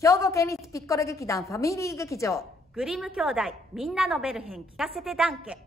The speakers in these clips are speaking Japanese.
兵庫県立ピッコロ劇団ファミリー劇場。グリム兄弟みんなのベルヘン聞かせてダンケ。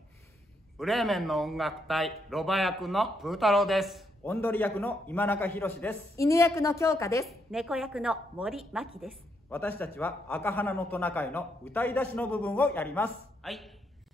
ブレーメンの音楽隊ロバ役のプー太郎です。オンドリ役の今中宏です。犬役の京香です。猫役の森真希です。私たちは赤花のトナカイの歌い出しの部分をやります。はい。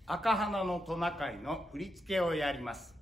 赤花のトナカイの振り付けをやります。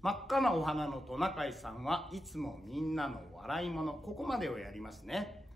真っ赤なお花のトナカイさんはいつもみんなの笑い者ここまでをやりますね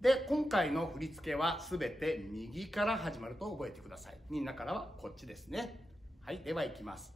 で今回の振り付けは全て右から始まると覚えてください。みんなからはこっちですね。はいではいきます。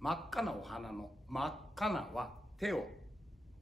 真っ赤なお花の真っ赤なは手を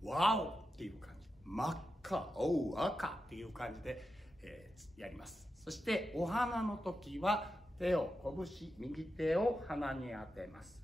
ワオっていう感じ。真っ赤おう赤っていう感じで、えーやります。そしてお花の時は手を拳右手を鼻に当てます。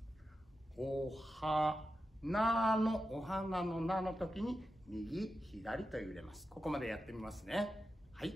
お花のお花の名の時に右左と揺れます。ここまでやってみますね。はい。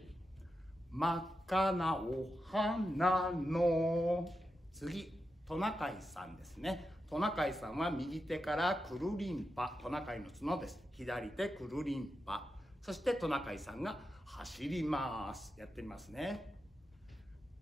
真っ赤なお花の。次トナカイさんですね。トナカイさんは右手からくるりんぱ。トナカイの角です。左手くるりんぱ。そしてトナカイさんが走ります。やってみますね。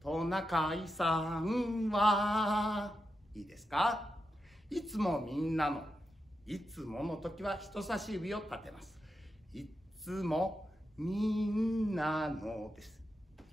トナカイさんはいいですか？いつもみんなのいつもの時は人差し指を立てます。いつもみんなのです。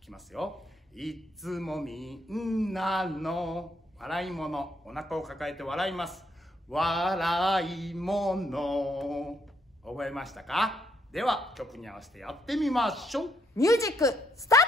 いきますよ。いつもみんなの。笑い物お腹を抱えて笑います。笑い物覚えましたか？では曲に合わせてやってみましょう。ミュージックスター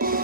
ト。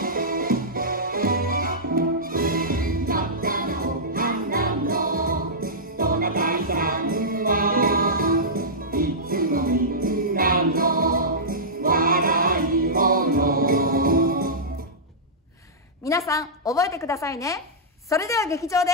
皆さん覚えてくださいね。それでは劇場で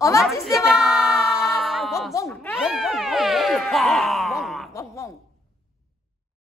お待ちしてます